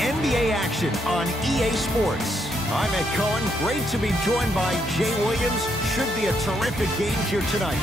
NBA action on EA Sports. I'm Ed Cohen. Great to be joined by Jay Williams. Should be a terrific game here tonight.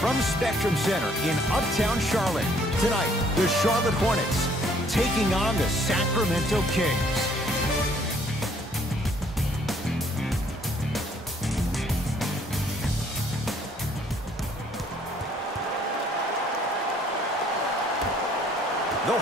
From Spectrum Center in Uptown Charlotte, tonight, the Charlotte Hornets taking on the Sacramento Kings.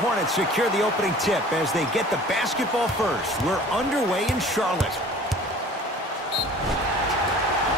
Hornets secure the opening tip as they get the basketball first. We're underway in Charlotte.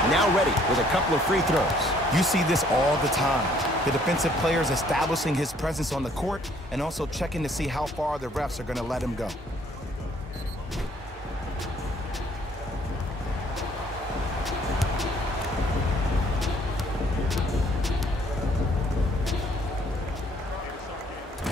Now ready with a couple of free throws. You see this all the time. The defensive players establishing his presence on the court and also checking to see how far the refs are going to let him go.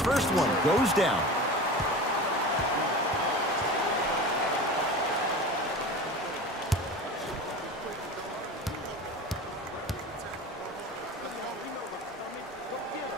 First one goes down.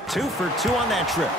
Two for two on that trip.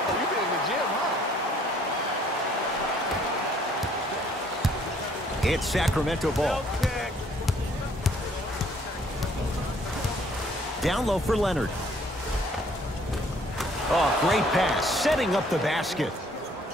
It's Sacramento ball. Down low for Leonard. Oh, great pass, setting up the basket.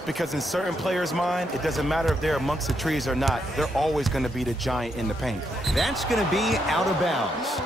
Because in certain players' mind, it doesn't matter if they're amongst the trees or not. They're always going to be the giant in the paint. That's going to be out of bounds.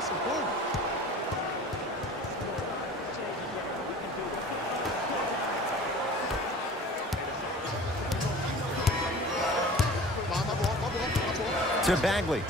To Bagley.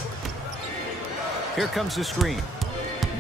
Here comes the screen.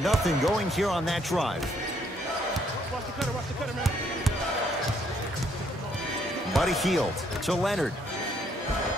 Nothing going here on that drive. Buddy Hield to Leonard.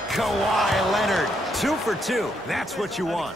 Kawhi Leonard, two for two. That's what you want.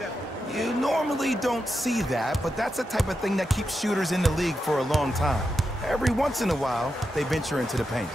You normally don't see that, but that's the type of thing that keeps shooters in the league for a long time. Every once in a while, they venture into the paint.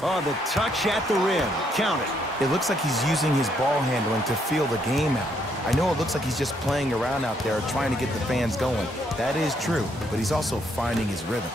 Oh, the touch at the rim. Count it. It looks like he's using his ball handling to feel the game out. I know it looks like he's just playing around out there trying to get the fans going. That is true, but he's also finding his rhythm.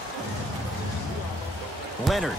Leonard.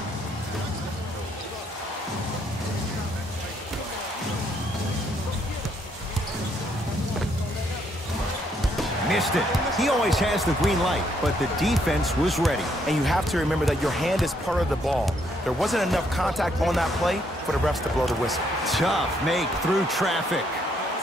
Missed it. He always has the green light, but the defense was ready. And you have to remember that your hand is part of the ball. There wasn't enough contact on that play for the refs to blow the whistle. Tough make through traffic.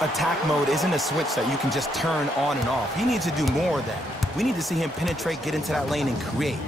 Attack mode isn't a switch that you can just turn on and off. He needs to do more of that. We need to see him penetrate, get into that lane, and create.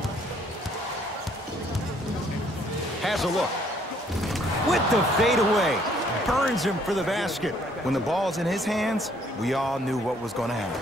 Has a look. With the fadeaway. Burns him for the basket. When the ball's in his hands, we all knew what was going to happen.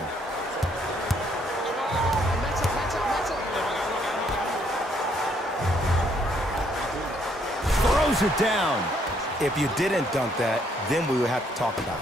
Throws it down. If you didn't dunk that, then we would have to talk about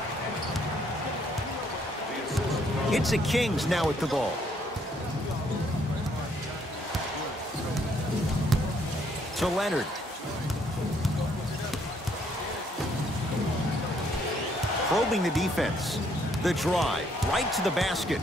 it. It's the Kings now with the ball. To Leonard. Probing the defense. The drive, right to the basket.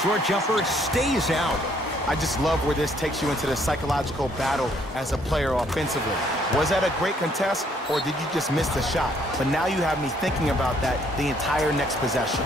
Short jumper stays out. I just love where this takes you into the psychological battle as a player offensively. Was that a great contest, or did you just miss the shot? But now you have me thinking about that the entire next possession.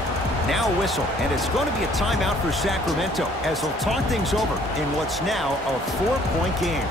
Now a whistle, and it's going to be a timeout for Sacramento as they'll talk things over in what's now a four-point game.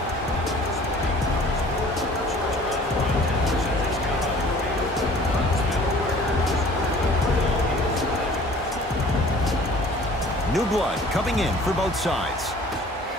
New blood coming in for both sides.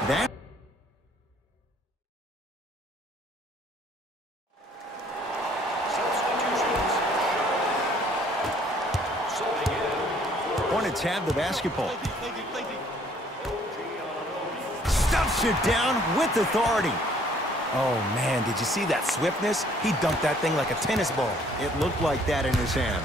That Hornets have the basketball. Stuffs it down with authority. Oh, man, did you see that swiftness? He dunked that thing like a tennis ball. It looked like that in his hand.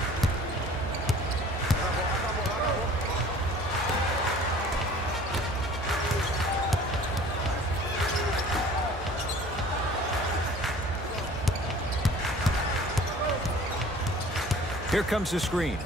Here comes the screen.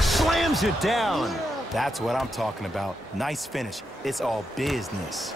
Slams it down. That's what I'm talking about. Nice finish. It's all business.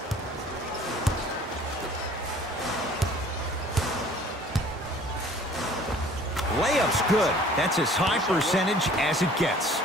Layup's good. That's as high percentage as it gets.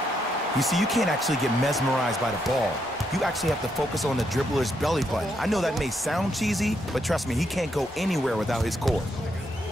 You see, you can't actually get mesmerized by the ball. You actually have to focus on the dribbler's belly button. I know that may sound cheesy, but trust me, he can't go anywhere without his core.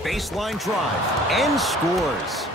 Baseline drive and scores.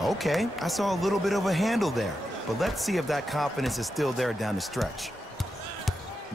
Okay, I saw a little bit of a handle there, but let's see if that confidence is still there down the stretch.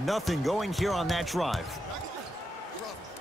Nothing going here on that drive.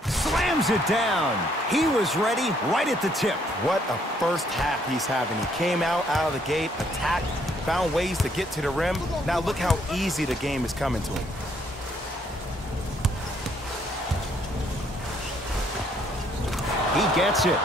Slams it down. He was ready right at the tip. What a first half he's having. He came out, out of the gate, attacked, found ways to get to the rim. Now look how easy the game is coming to him. He gets it.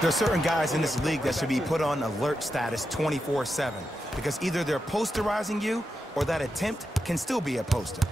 There are certain guys in this league that should be put on alert status 24-7 because either they're posterizing you or that attempt can still be a poster.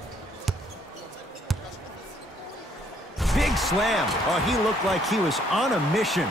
Big slam. Oh, he looked like he was on a mission.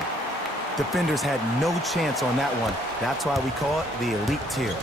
Defenders had no chance on that one. That's why we call it the elite tier.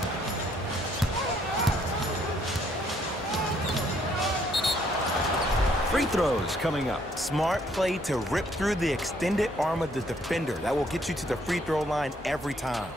Free throws coming up. Smart play to rip through the extended arm of the defender. That will get you to the free throw line every time.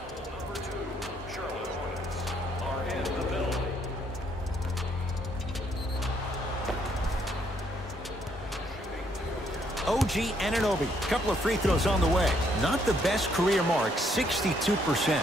OG Anunoby, couple of free throws on the way. Not the best career mark, 62%.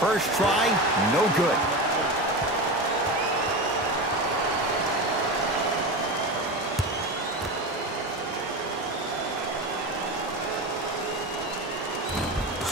First try, no good.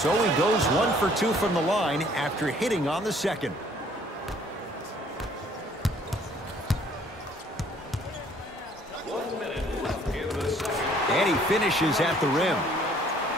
So he goes one for two from the line after hitting on the second. And he finishes at the rim.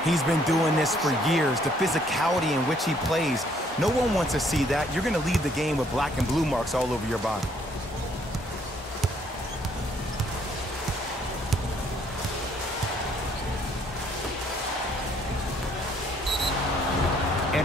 He's been doing this for years. The physicality in which he plays, no one wants to see that. You're going to leave the game with black and blue marks all over your body.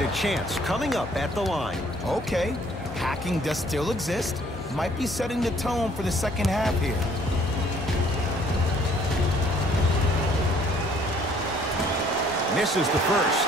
And a chance coming up at the line. Okay, hacking does still exist. Might be setting the tone for the second half here. Misses the first.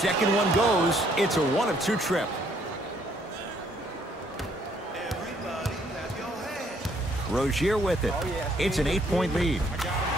Second one goes. It's a one of two trip. Rozier with it. It's an eight-point lead.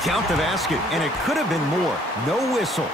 Count the basket, and it could have been more. No whistle.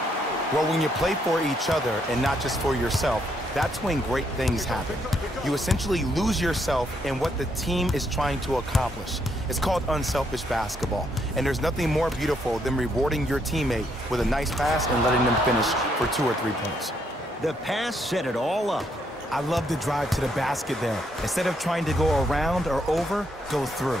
Well, when you play for each other and not just for yourself, that's when great things happen. You essentially lose yourself in what the team is trying to accomplish. It's called unselfish basketball. And there's nothing more beautiful than rewarding your teammate with a nice pass and letting them finish for two or three points. The pass set it all up. I love the drive to the basket there. Instead of trying to go around or over, go through.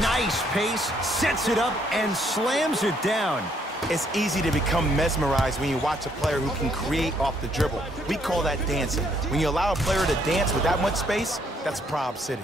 Nice pace, sets it up, and slams it down. It's easy to become mesmerized when you watch a player who can create off the dribble. We call that dancing. When you allow a player to dance with that much space, that's Prob City.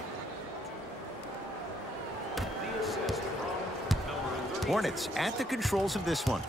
Hornets at the controls of this one.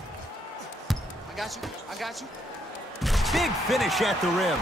I got you. I got you. Big finish at the rim.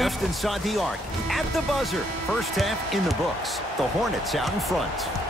Just inside the arc, at the buzzer. First half in the books. The Hornets out in front.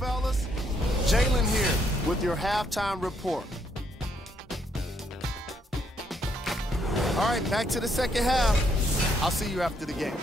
Fellas. Jalen here with your halftime report. All right, back to the second half. I'll see you after the game.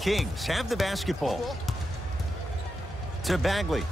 Kings have the basketball. To Bagley.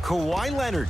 Kawhi Leonard.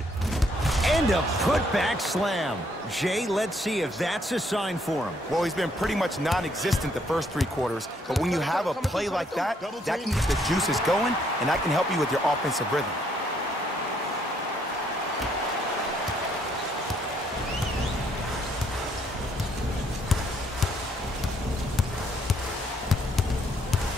And a putback slam. Jay, let's see if that's a sign for him. Well, he's been pretty much non-existent the first three quarters, but when you have a play like that, that can get the juices going, and that can help you with your offensive rhythm.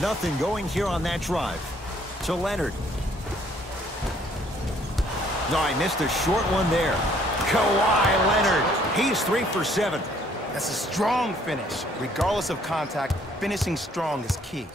Nothing going here on that drive. To Leonard. I missed a short one there. Kawhi Leonard. He's three for seven. That's a strong finish. Regardless of contact, finishing strong is key.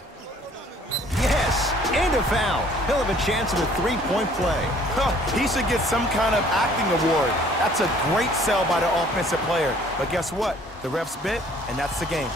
Yes, and a foul. He'll have a chance at a three-point play. Huh, he should get some kind of acting award. That's a great sell by the offensive player. But guess what? The refs bit, and that's the game.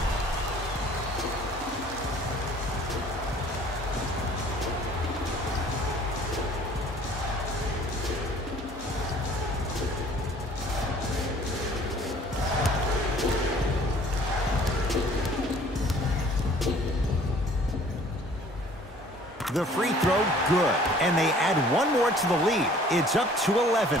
To the lead. It's up to 11.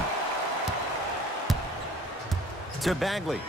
To Bagley.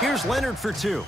Here's Leonard for two.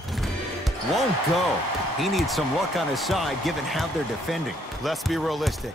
Won't go. He needs some luck on his side given how they're defending. Let's be realistic.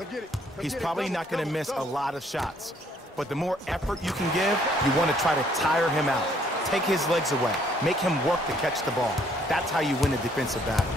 He's probably not going to miss a lot of shots. But the more effort you can give, you want to try to tire him out. Take his legs away. Make him work to catch the ball. That's how you win a defensive battle.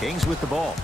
Kings with the ball.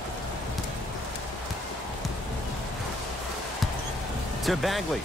To Bagley.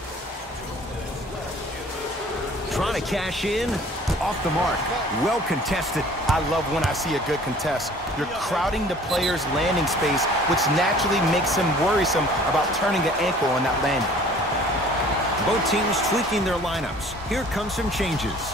Trying to cash in. Off the mark. Well contested. I love when I see a good contest. You're crowding the player's landing space, which naturally makes him worrisome about turning an ankle on that landing. Both teams tweaking their lineups. Here come some changes.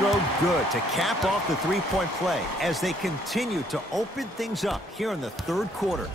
Throw good to cap off the three-point play as they continue to open things up here in the third quarter.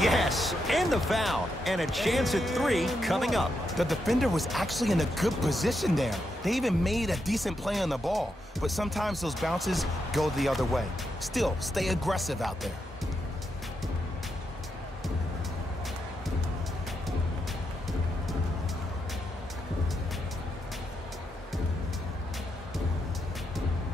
Yes, and the foul, and a chance at three coming up. The defender was actually in a good position there. They even made a decent play on the ball, but sometimes those bounces go the other way. Still, stay aggressive out there.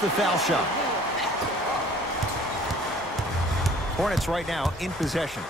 The foul shot. Hornets right now in possession.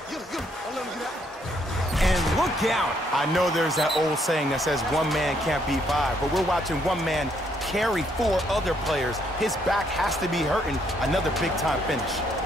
And look out. I know there's that old saying that says one man can't beat five, but we're watching one man carry four other players. His back has to be hurting. Another big-time finish.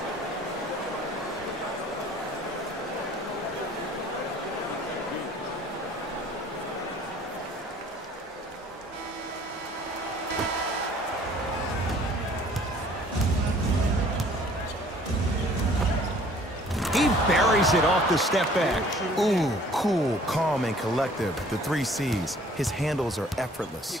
Buries it off the step back. Ooh, cool, calm, and collective. The three C's. His handles are effortless.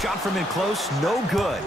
Shot from in close, no good.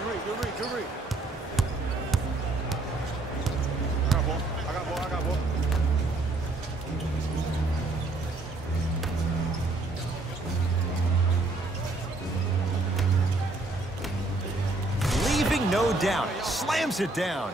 Leaving no doubt. Slams it down.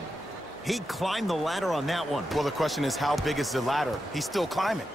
He climbed the ladder on that one. Well, the question is, how big is the ladder? He's still climbing.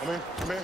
Come in, come in.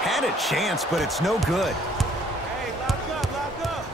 Had a chance, but it's no good. Hey, lock up, lock up.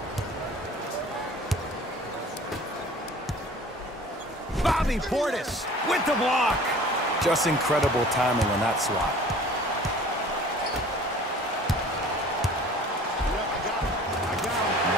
Bobby Portis with the block. Just incredible timing on that swat.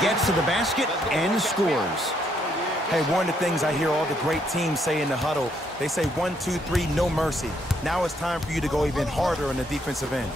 Gets to the basket and scores. Hey, one of the things I hear all the great teams say in the huddle, they say one, two, three, no mercy. Now it's time for you to go even harder on the defensive end.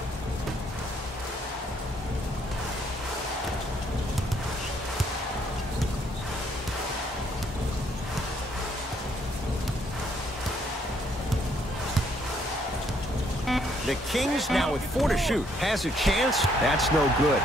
The Kings now with four to shoot. Has a chance. That's no good.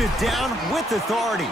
It down with authority.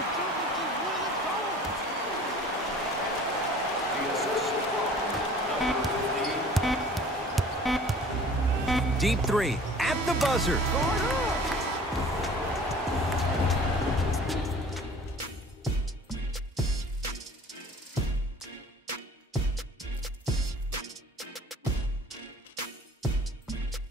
Deep three at the buzzer.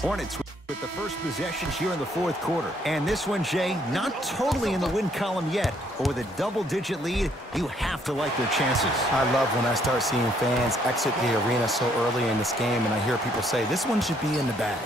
Hornets with the first possessions here in the fourth quarter. And this one, Jay, not totally in the win column yet, but with a double-digit lead, you have to like their chances. I love when I start seeing fans exit the arena so early in this game and I hear people say, this one should be in the bag.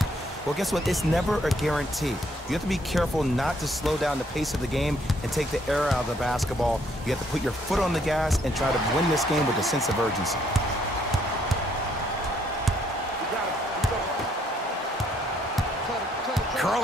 Well, guess what? It's never a guarantee. You have to be careful not to slow down the pace of the game and take the air out of the basketball. You have to put your foot on the gas and try to win this game with a sense of urgency.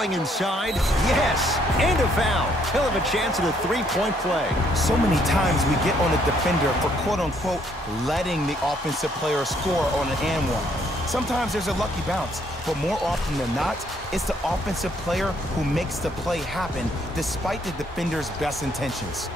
Curling inside, yes, and a foul. He'll have a chance at a three-point play. So many times we get on a defender for quote-unquote letting the offensive player score on an and one. Sometimes there's a lucky bounce, but more often than not, it's the offensive player who makes the play happen despite the defender's best intentions.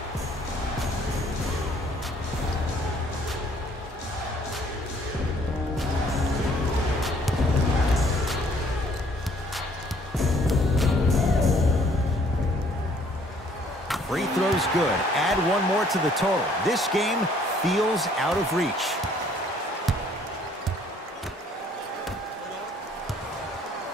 Good. Add one more to the total. This game feels out of reach.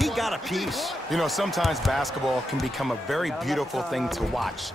He got a piece. You know, sometimes basketball can become a very beautiful thing to watch.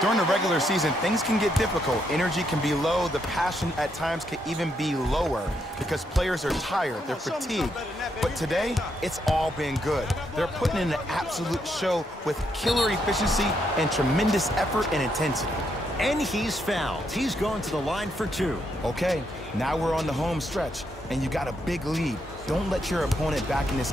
During the regular season, things can get difficult. Energy can be low. The passion at times can even be lower because players are tired. They're fatigued. But today, it's all been good. They're putting in an absolute show with killer efficiency and tremendous effort and intensity. And he's fouled. He's going to the line for two. Okay, now we're on the home stretch, and you got a big lead. Don't let your opponent back in this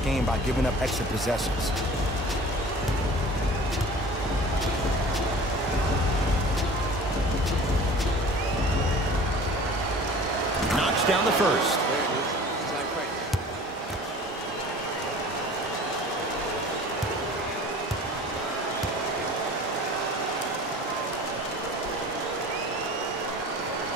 game by giving up extra possessions. Down the first.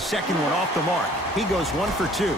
Second one off the mark. He goes one for two.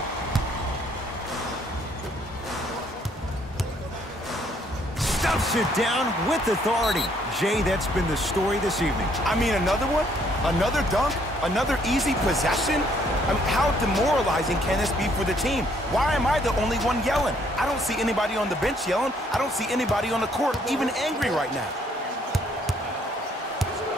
Stuffs it down with authority. Jay, that's been the story this evening. I mean, another one? Another dunk? Another easy possession? I mean, how demoralizing can this be for the team? Why am I the only one yelling? I don't see anybody on the bench yelling. I don't see anybody on the court even angry right now.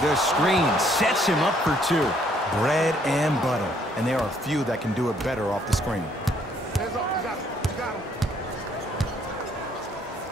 The screen sets him up for two. bread and butter, and there are a few that can do it better off the screen.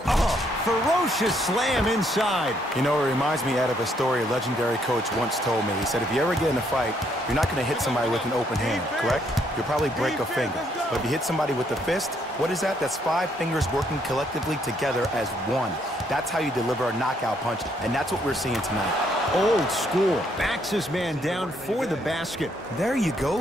Oh, ferocious slam inside. You know, it reminds me out of a story a legendary coach once told me. He said, if you ever get in a fight, you're not going to hit somebody with an open hand, correct? You'll probably break a finger. But if you hit somebody with a fist, what is that? That's five fingers working collectively together as one. That's how you deliver a knockout punch, and that's what we're seeing tonight. Old school. Backs his man down for the basket. There you go,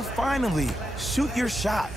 finally. Shoot your shot.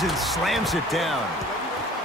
And slams it down.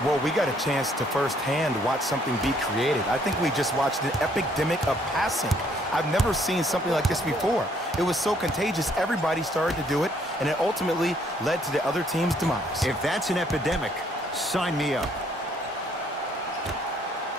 Well, we got a chance to firsthand watch something be created. I think we just watched an epidemic of passing. I've never seen something like this before. It was so contagious, everybody started to do it, and it ultimately led to the other team's demise. If that's an epidemic, sign me up.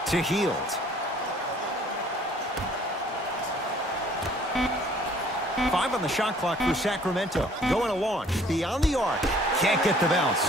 To Hield. Five on the shot clock for Sacramento. Going to launch. Beyond the arc. Can't get the bounce.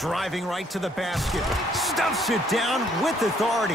Driving right to the basket. Stuffs it down with authority.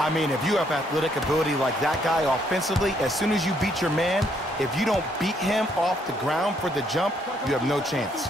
I mean, if you have athletic ability like that guy offensively, as soon as you beat your man, if you don't beat him off the ground for the jump, you have no chance.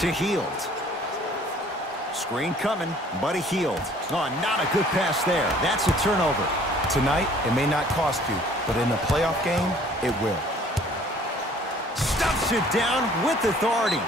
To Hield. Screen coming, but a Hield. Oh, not a good pass there. That's a turnover. Tonight, it may not cost you, but in a playoff game, it will. Stuffs it down with authority.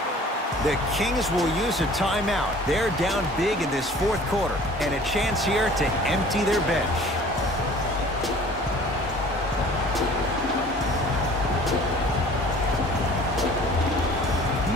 The Kings will use a timeout. They're down big in this fourth quarter, and a chance here to empty their bench.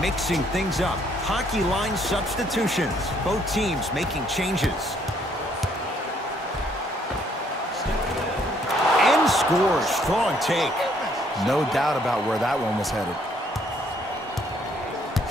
Mixing things up. Hockey line substitutions. Both teams making changes. And scores. Strong take. No doubt about where that one was headed.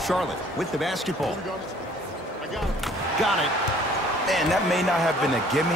Charlotte with the basketball. Got it. Man, that may not have been a gimme,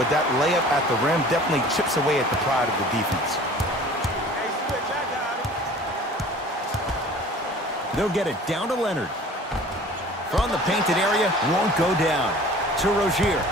but that layup at the rim definitely chips away at the pride of the defense. They'll get it down to Leonard. From the painted area, won't go down. To Rozier.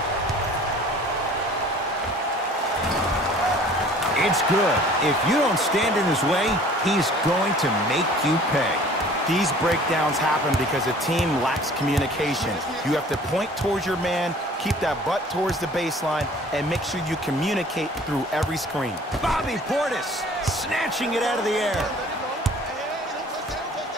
It's good. If you don't stand in his way, he's going to make you pay. These breakdowns happen because a team lacks communication. You have to point towards your man, keep that butt towards the baseline, and make sure you communicate through every screen. Bobby Portis snatching it out of the air.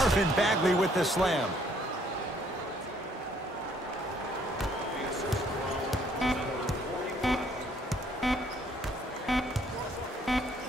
Marvin Bagley with the slam.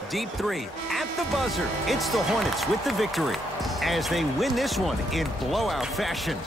Deep three at the buzzer. It's the Hornets with the victory as they win this one in blowout fashion.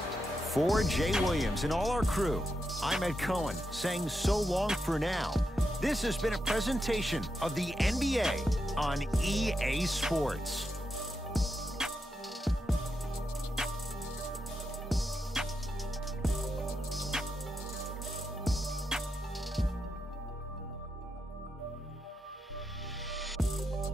For Jay Williams and all our crew, I'm Ed Cohen saying so long for now. This has been a presentation of the NBA on EA Sports.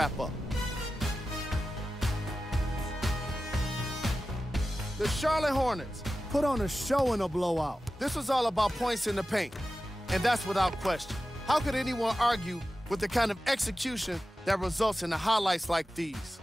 Post-game wrap-up. The Charlotte Hornets put on a show in a blowout. This was all about points in the paint, and that's without question. How could anyone argue with the kind of execution that results in the highlights like these?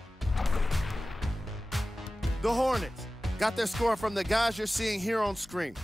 The Hornets got their score from the guys you're seeing here on screen.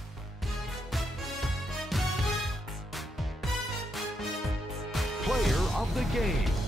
Player of the game.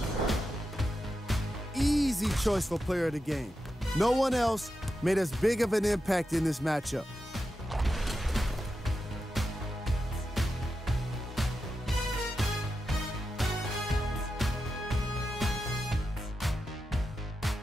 Easy choice for player of the game. No one else made as big of an impact in this matchup.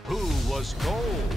Who was gold?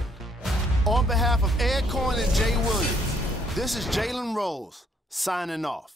On behalf of Ed Cohen and Jay Williams, this is Jalen Rose signing off.